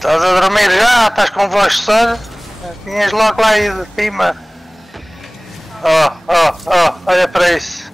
Estás a dormir já? Estás com voz de sono? Tinhas logo lá aí de cima. Oh, oh, oh, olha para isso.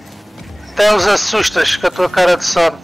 Até os assustas com a tua cara de sono.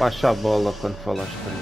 Baixa a bola quando falaste para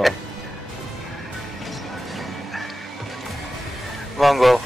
mim. Bom gol.